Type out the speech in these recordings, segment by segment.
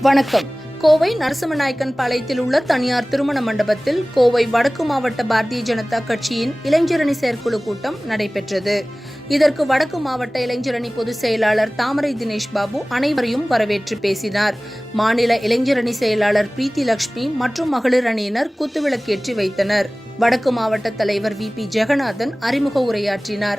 வணக்கம். கோவை நரசிம்மநாயக்கன் பாளையத்தில் உள்ள தனியார் திருமண மண்டபத்தில் கோவை வடக்கு மாவட்ட பாரதிய ஜனதா கட்சியின் இளைஞரணி செயற்குழு கூட்டம் நடைபெற்றது. இதற்கு வடக்கு மாவட்ட இளைஞரணி பொதுச் செயலாளர் தாமரை தினேஷ் பாபு அனைவரையும் வரவேற்று பேசினார். மாநில இளைஞரணி செயலாளர் பிரீத்தி லட்சுமி மற்றும் மகளிர் அணியினர் குத்துவிளக்கேற்றி வைத்தனர். வடக்கு மாவட்ட தலைவர் வி பி ஜெகநாதன் அறிமுக உரையாற்றினார்.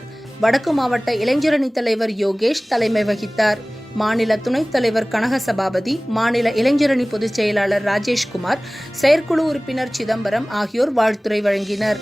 வடக்கு மாவட்ட இளைஞரணி தலைவர் யோகேஷ் தலைமை வகித்தார். மாநில துணைத் தலைவர் கனக சபாபதி மாநில இளைஞரணி பொதுச் செயலாளர் ராஜேஷ்குமார் செயற்குழு உறுப்பினர் சிதம்பரம் ஆகியோர் வாழ்த்துரை வழங்கினர்.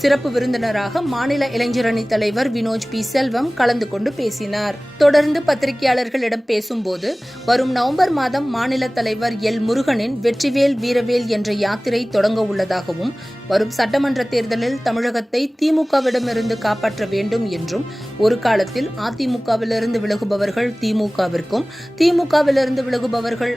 சிறப்பு விருந்தினராக மாநில இளைஞரணி தலைவர் வினோஜ் பி. செல்வம் கலந்து கொண்டு பேசினார். தொடர்ந்து பத்திரிகையாளர்களிடம் பேசும்போது வரும் நவம்பர் மாதம் மாநில தலைவர் எல். முருகனின் வெற்றிவேல் வீரவேல் என்ற யாத்திரை தொடங்க உள்ளதாகவும் வரும் சட்டமன்ற தேர்தலில் தமிழகத்தை திமுகவிடமிருந்து காப்பாற்ற வேண்டும் என்றும் ஒரு காலத்தில் அதிமுகவிலிருந்து விலகுபவர்கள் திமுகவிற்கும் திமுகவிலிருந்து விலகுபவர்கள்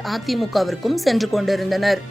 அதிமுகவிற்கும் சென்று கொண்டிருந்தனர்.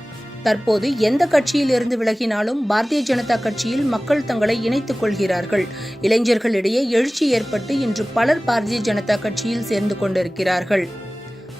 தற்போது எந்த கட்சியில் இருந்து விலகினாலும் பாரதிய ஜனதா கட்சியில் மக்கள் தங்களை இணைத்துக் கொள்கிறார்கள். இளைஞர்களிடையே எழுச்சி ஏற்பட்டு இன்று பலர் பாரதிய ஜனதா கட்சியில் சேர்ந்து கொண்டிருக்கிறார்கள்.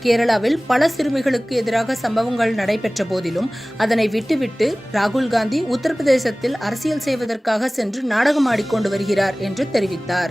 கேரளாவில் பல சிறுமிகளுக்கு எதிராக சம்பவங்கள் நடைபெற்ற போதிலும் அதனை விட்டுவிட்டு ராகுல் காந்தி உத்தரப்பிரதேசத்தில் அரசியல் செய்வதற்காக சென்று நாடகமாடிக்கொண்டு வருகிறார் என்று தெரிவித்தார்.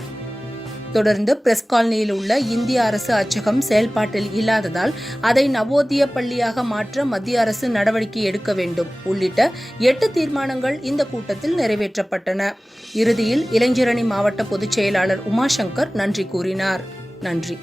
தொடர்ந்து பிரஸ் காலனியில் உள்ள இந்திய அரசு அச்சகம் செயல்பாட்டில் இல்லாததால் அதை நவோதிய பள்ளியாக மாற்ற மத்திய அரசு நடவடிக்கை எடுக்க வேண்டும். உள்ளிட்ட எட்டு தீர்மானங்கள் இந்த கூட்டத்தில் நிறைவேற்றப்பட்டன. இறுதியில் இளைஞரணி மாவட்ட பொதுச் செயலாளர் உமாசங்கர் நன்றி கூறினார். நன்றி.